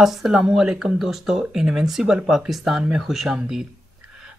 السلام علیکم دوستو انوینسیبل پاکستان میں خوش آمدید۔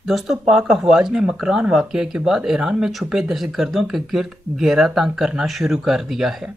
دوستو، پاک افواج نے مکران واقعے کے بعد ایران میں چھپے دہشت گردوں کے گرد گہرا تنگ کرنا شروع کر دیا ہے۔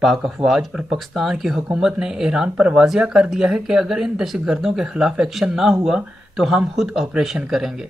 پاک افواج اور پاکستان کی حکومت نے ایران پر واضح کر دیا ہے کہ اگر ان دہشت گردوں کے خلاف ایکشن نہ ہوا تو ہم خود آپریشن کریں گے۔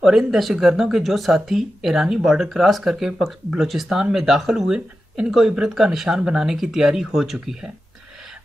اور ان دہشت گردوں کے جو ساتھی ایرانی بارڈر کراس کر کے بلوچستان میں داخل ہوئے، ان کو عبرت کا نشان بنانے کی تیاری ہو چکی ہے۔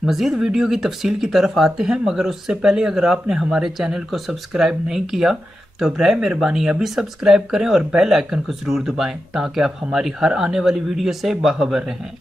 مزید ویڈیو کی تفصیل کی طرف آتے ہیں، مگر اس سے پہلے اگر آپ نے ہمارے چینل کو سبسکرائب نہیں کیا، تو برائے مہربانی ابھی سبسکرائب کریں اور بیل آئکن کو ضرور دبائیں تاکہ آپ ہماری ہر آنے والی ویڈیو سے باخبر رہیں۔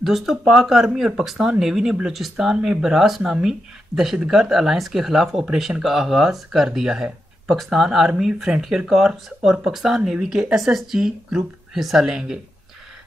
دوستو، پاک آرمی اور پاکستان نیوی نے بلوچستان میں براس نامی دہشت گرد الائنس کے خلاف آپریشن کا آغاز کر دیا ہے۔ پاکستان آرمی فرنٹیئر کارپس اور پاکستان نیوی کے ایس ایس جی گروپ حصہ لیں گے۔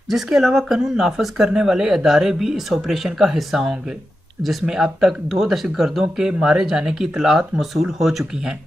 جس کے علاوہ قانون نافذ کرنے والے ادارے بھی اس آپریشن کا حصہ ہوں گے، جس میں اب تک دو دہشت گردوں کے مارے جانے کی اطلاعات موصول ہو چکی ہیں۔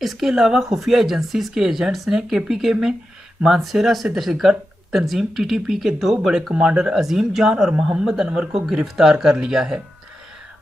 اس کے علاوہ خفیہ ایجنسیز کے ایجنٹس نے کے پی کے میں مانسیرا سے دہشت گرد تنظیم ٹی ٹی پی کے دو بڑے کمانڈر عظیم جان اور محمد انور کو گرفتار کر لیا ہے۔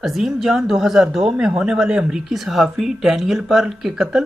عظیم جان دو ہزار دو میں ہونے والے امریکی صحافی ڈینیل پرل کے قتل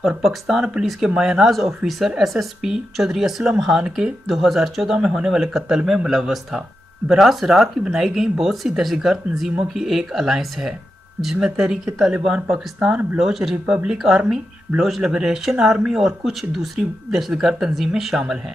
اور پاکستان پولیس کے مایاناز officer S S P Chaudhry Aslam Khan کے دو ہزار چودہ میں ہونے والے قتل میں ملوث تھا۔ براس راک کی بنائی گئی بہت سی دہشت گرد تنظیموں کی ایک الائنس ہے، جس میں Tehreek Taliban Pakistan, Baloch republic army Baloch liberation army اور کچھ دوسری دہشت گرد تنظیمیں شامل ہیں۔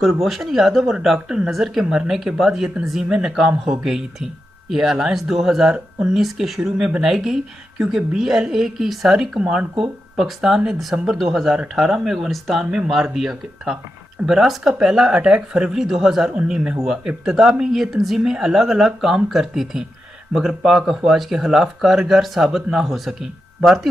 کلبھوشن یادو اور ڈاکٹر نظر کے مرنے کے بعد یہ تنظیمیں ناکام ہو گئی تھیں۔ یہ الائنس دو ہزار انیس کے شروع میں بنائی گئی کیونکہ بی ایل اے کی ساری کمانڈ کو پاکستان نے دسمبر دو ہزار اٹھارہ میں افغانستان میں مار دیا تھا۔ براس کا پہلا اٹیک فروری دو ہزار انی میں ہوا۔ ابتدا میں یہ تنظیمیں الگ الگ کام کرتی تھیں، مگر پاک افواج کے خلاف کارگر ثابت نہ ہو سکیں۔ بھارتی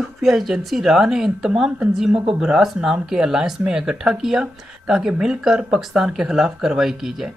خفیہ ایجنسی راہ نے ان تمام تنظیموں کو براس نام کے الائنس میں اکٹھا کیا تاکہ مل کر پاکستان کے خلاف کارروائی کی جائے۔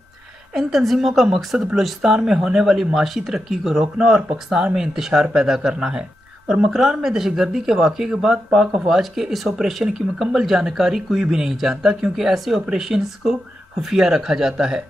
ان تنظیموں کا مقصد بلوچستان میں ہونے والی معاشی ترقی کو روکنا اور پاکستان میں انتشار پیدا کرنا ہے۔ اور مکران میں دہشت گردی کے واقعے کے بعد پاک افواج کے اس آپریشن کی مکمل جانکاری کوئی بھی نہیں جانتا کیونکہ ایسے آپریشنز کو خفیہ رکھا جاتا ہے۔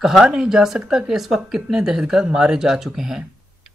کہا نہیں جا سکتا کہ اس وقت کتنے دہشت گرد مارے جا چکے ہیں۔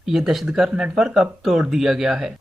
یہ دہشت گرد نیٹ ورک اب توڑ دیا گیا ہے۔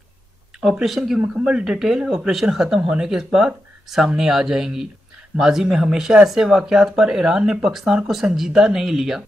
آپریشن کی مکمل ڈیٹیل آپریشن ختم ہونے کے بعد سامنے آ جائیں گی۔ ماضی میں ہمیشہ ایسے واقعات پر ایران نے پاکستان کو سنجیدہ نہیں لیا۔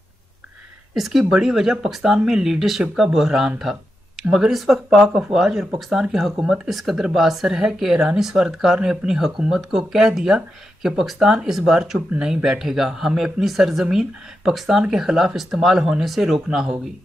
اس کی بڑی وجہ پاکستان میں لیڈرشپ کا بحران تھا۔ مگر اس وقت پاک افواج اور پاکستان کی حکومت اس قدر باثر ہے کہ ایرانی سفارتکار نے اپنی حکومت کو کہہ دیا کہ پاکستان اس بار چپ نہیں بیٹھے گا۔ ہمیں اپنی سرزمین پاکستان کے خلاف استعمال ہونے سے روکنا ہوگی۔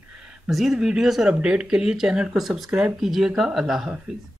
مزید ویڈیوز اور اپڈیٹ کے لیے چینل کو سبسکرائب کیجیے گا۔ اللہ حافظ۔